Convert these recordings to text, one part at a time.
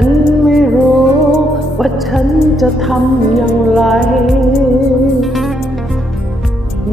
ฉันไม่รู้ว่าฉันจะทำอย่างไร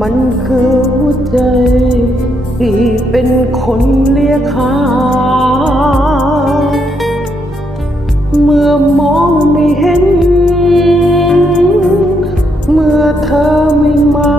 มันคือหัวใจที่เป็นคนเรียกหา เมื่อมองไม่เห็น เมื่อเธอไม่มา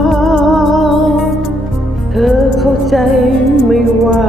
เธอเข้าใจไม่ว่า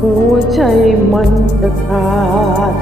หัวใจมันจะขาด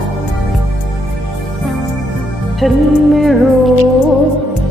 ฉันไม่รู้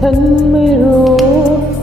ฉันไม่รู้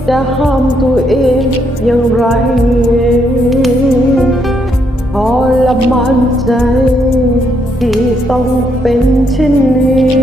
จะห้ามตัวเองอย่างไรพอละมันใจที่ต้องเป็นเช่นนี้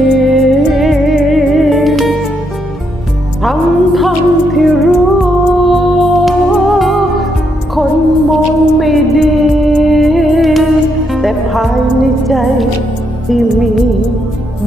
ทั้งทั้งที่รู้ คนมองไม่ดี แต่ภายในใจที่มี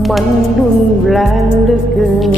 มันรุนแรงเหลือเกิน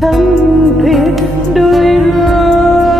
ฉันผิดด้วยเรื่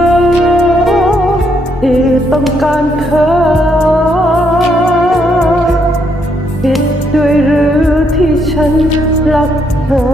องที่ต้องการเธอผิดด้วยหรือที่ฉันรักเธอ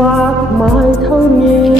มากมายเท่านี้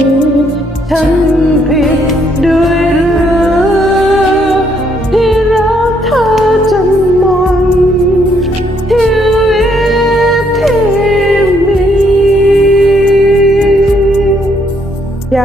ฉันผิดด้วย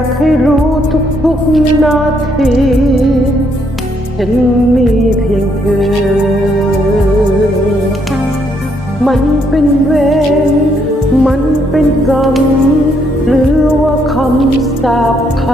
ากให้รู้ทุกๆนาทีฉันมีเพียงเธอ มันเป็นเวรมันเป็นกรรม หรือว่าคำสาปใคร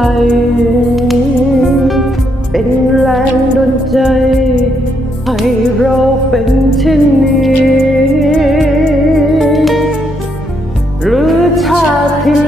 เป็นแรงดลใจ ให้เราเป็นเช่นนี้ หรือชาติที่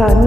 กัน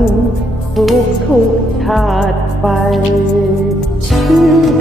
ทุกทุกชาติไป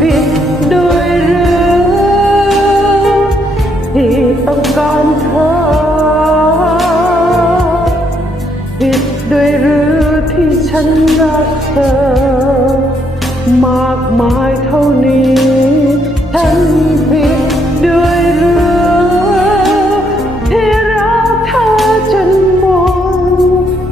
ผิดด้วยหรือที่ต้องการเธอผิดด้วยหรือที่ฉันรักเธอ มากมายเท่านี้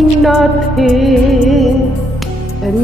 ทุกๆน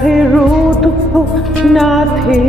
ให้รู้ทุกทุกนาที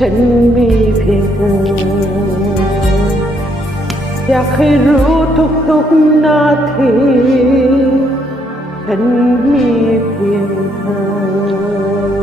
ฉันมีเพียงเธอ อยากให้รู้ทุกทุกนาที ฉันมีเพียงเธอ